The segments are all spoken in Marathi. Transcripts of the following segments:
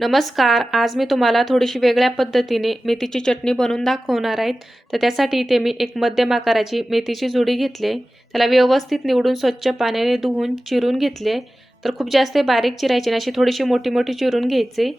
नमस्कार आज मी तुम्हाला थोडीशी वेगळ्या पद्धतीने मेथीची चटणी बनवून दाखवणार आहेत तर त्यासाठी इथे मी एक मध्यम आकाराची मेथीची जुडी घेतली त्याला व्यवस्थित निवडून स्वच्छ पाण्याने धुवून चिरून घेतले तर खूप जास्त बारीक चिरायची अशी थोडीशी मोठी मोठी चिरून घ्यायचे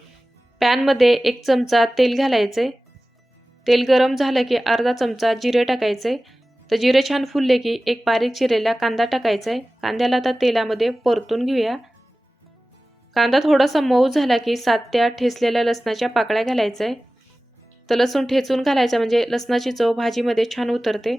पॅनमध्ये एक चमचा तेल घालायचे तेल गरम झालं की अर्धा चमचा जिरे टाकायचे तर जिरे छान फुलले की एक बारीक चिरेला कांदा टाकायचा आहे. कांद्याला आता तेलामध्ये परतून घेऊया. कांदा थोडासा मऊ झाला की सात ते आठ ठेचलेल्या लसणाच्या पाकळ्या घालायचं आहे तर लसूण ठेचून घालायचा म्हणजे लसणाची चव भाजीमध्ये छान उतरते.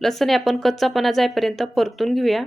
लसण हे आपण कच्चापणा जाईपर्यंत परतून घेऊया.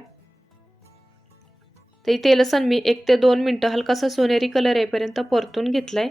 तर इथे लसण मी एक ते दोन मिनटं हलकासा सोनेरी कलर येईपर्यंत परतून घेतला आहे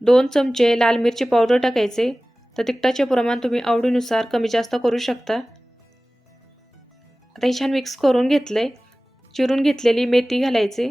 दोन चमचे लाल मिरची पावडर टाकायचे. तर तिखटाचे प्रमाण तुम्ही आवडीनुसार कमी जास्त करू शकता. आता हे छान मिक्स करून घेतलं आहे चिरून घेतलेली मेथी घालायची.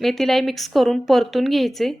मेथीलाही मिक्स करून परतून घ्यायचे.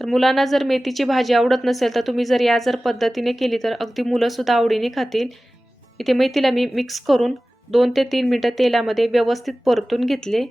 तर मुलांना जर मेथीची भाजी आवडत नसेल तर तुम्ही जर या जर पद्धतीने केली तर अगदी मुलंसुद्धा आवडीने खातील. इथे मेथीला मी मिक्स करून दोन ते तीन मिनटं तेलामध्ये व्यवस्थित परतून घेतले.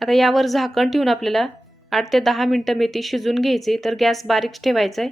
आता यावर झाकण ठेवून आपल्याला आठ ते दहा मिनटं मेथी शिजून घ्यायची तर गॅस बारीक ठेवायचा आहे.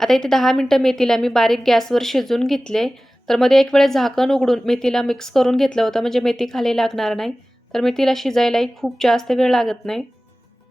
आता इथे दहा मिनटं मेथीला मी बारीक गॅसवर शिजून घेतले. तर मध्ये एक वेळेस झाकण उघडून मेथीला मिक्स करून घेतलं होतं. म्हणजे मेथी खाली लागणार नाही. तर मेथीला शिजायलाही खूप जास्त वेळ लागत नाही.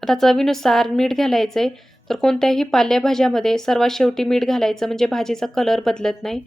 आता चवीनुसार मीठ घालायचं आहे तर कोणत्याही पालेभाज्यामध्ये सर्वात शेवटी मीठ घालायचं म्हणजे भाजीचा कलर बदलत नाही.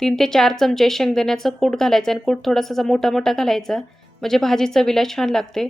तीन ते चार चमचे शेंगदाण्याचं कूट घालायचं आणि कूट थोडासा मोठा मोठा घालायचा. म्हणजे भाजी चवीला छान लागते.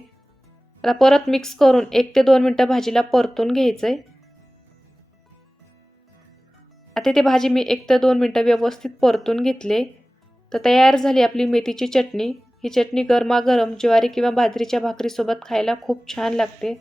आता परत मिक्स करून एक ते दोन मिनटं भाजीला परतून घ्यायचं आहे आता ते भाजी मी एक तर दोन मिनटं व्यवस्थित परतून घेतले. तर तयार झाली आपली मेथीची चटणी. ही चटणी गरमागरम ज्वारी किंवा बाजरीच्या भाकरीसोबत खायला खूप छान लागते.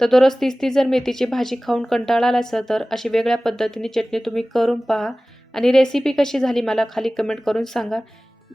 तर दररोज तीस ती जर मेथीची भाजी खाऊन कंटाळा आला असेल तर अशी वेगळ्या पद्धतीने चटणी तुम्ही करून पहा. आणि रेसिपी कशी झाली मला खाली कमेंट करून सांगा.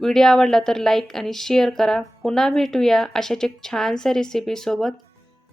व्हिडिओ आवडला तर लाईक आणि शेअर करा. पुन्हा भेटूया अशाच एक छानशा रेसिपीसोबत.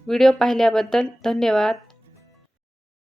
व्हिडिओ पाहिल्याबद्दल धन्यवाद.